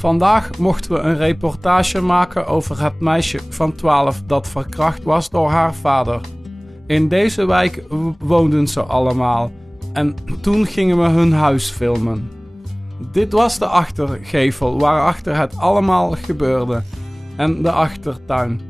Vandaag mochten we een reportage maken over het meisje van 12 dat verkracht was door haar vader. In deze wijk woonden ze allemaal en toen gingen we hun huis filmen. Dit was de achtergevel waarachter het allemaal gebeurde en de achtertuin.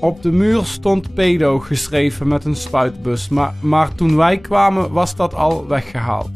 Op de muur stond pedo geschreven met een spuitbus, maar, maar toen wij kwamen was dat al weggehaald.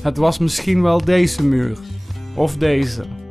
Het was misschien wel deze muur of deze.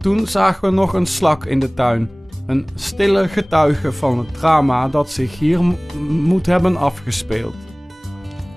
Toen zagen we nog een slak in de tuin. Een stille getuige van het drama dat zich hier moet hebben afgespeeld.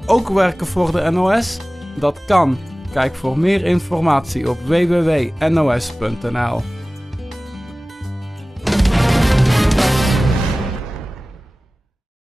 Ook werken voor de NOS? Dat kan. Kijk voor meer informatie op www.nos.nl.